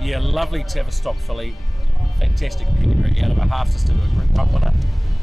Yeah, lovely Tavistock filly. Fantastic pedigree out of a half sister to a Group 1 winner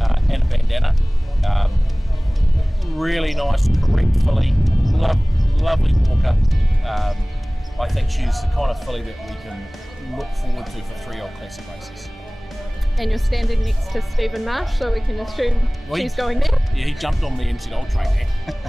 uh, and a bandana. Um, really nice, correct filly. Lo- lovely walker. Um, I think she's the kind of filly that we can look forward to for three old classic races. And you're standing next to Stephen Marsh, so we can assume Well, she's he- going there. Yeah, he jumped on me and said, I'll train that.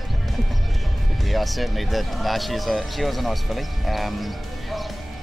Yeah, I certainly did. No, she's a she was a nice filly. Um,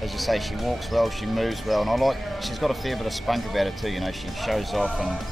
as you say, she walks well, she moves well, and I like. She's got a fair bit of spunk about her too. You know, she shows off and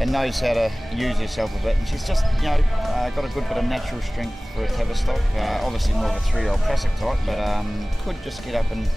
and knows how to use herself a bit. And she's just you know uh, got a good bit of natural strength for a Tavistock. Uh, obviously more of a three-year-old classic type, but um, could just get up and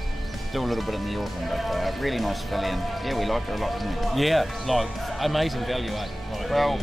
do a little bit in the autumn. But uh, really nice filly, and yeah, we like her a lot, didn't we? Yeah, like amazing value, eh? Like, Well,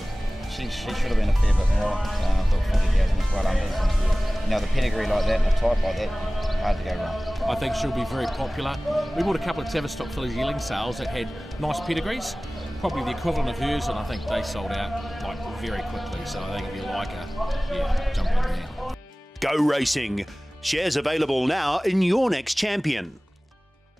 she, she should have been a fair bit more. Uh, I thought 40,000 was well unders. And, you know, the pedigree like that and a type like that, hard to go wrong. I think she'll be very popular. We bought a couple of Tavistock fillies yearling sales that had nice pedigrees, probably the equivalent of hers, and I think they sold out like very quickly. So I think if you like her, yeah, jump in now. Go racing. Shares available now in your next champion.